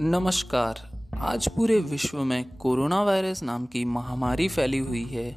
नमस्कार। आज पूरे विश्व में कोरोना वायरस नाम की महामारी फैली हुई है।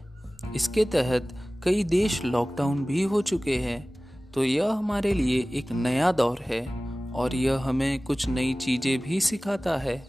इसके तहत कई देश लॉकडाउन भी हो चुके हैं। तो यह हमारे लिए एक नया दौर है और यह हमें कुछ नई चीज़ें भी सिखाता है।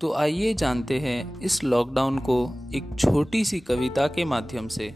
तो आइए जानते हैं इस लॉकडाउन को एक छोटी सी कविता के माध्यम से।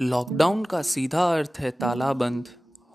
लॉकडाउन का सीधा अर्थ है तालाबंद।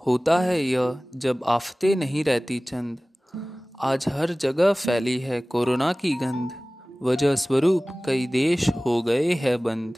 होता है यह जब आफते नहीं रहती चंद। आज हर जगह फैली है कोरोना की गंध। वजह स्वरूप कई देश हो गए हैं बंद।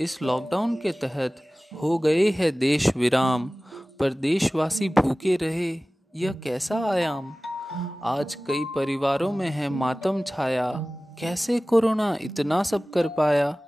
इस लॉकडाउन के तहत हो गए हैं देश विराम। पर देशवासी भूखे रहे, यह कैसा आयाम? आज कई परिवारों में है मातम छाया। कैसे कोरोना इतना सब कर पाया?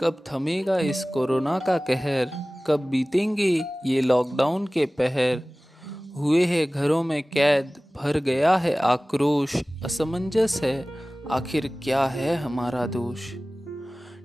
कब थमेगा इस कोरोना का कहर? कब बीतेंगे ये लॉकडाउन के पहर? हुए है घरों में कैद, भर गया है आक्रोश। असमंजस है, आखिर क्या है हमारा दोष?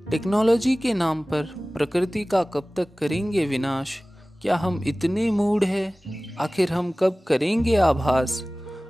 टेक्नोलॉजी के नाम पर प्रकृति का कब तक करेंगे विनाश? क्या हम इतने मूड है? आखिर हम कब करेंगे आभास?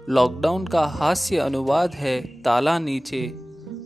लॉकडाउन का हास्य अनुवाद है ताला नीचे।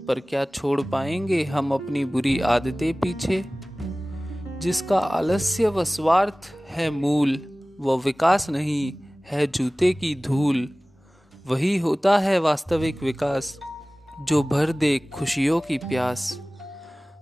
पर क्या छोड़ पाएँगे हम अपनी बुरी आदतें पीछे? जिसका आलस्य व स्वार्थ है मूल व विकास नहीं, है जूते की धूल। वही होता है वास्तविक विकास, जो भर दे खुशियों की प्यास।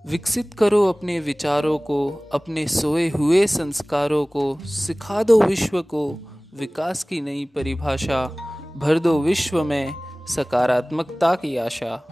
विकसित करो अपने विचारों को, अपने सोए हुए संस्कारों को, सिखा दो विश्व को विकास की नई परिभाषा, भर दो विश्व में सकारात्मकता की आशा।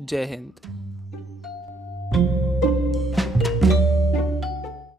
जय हिंद।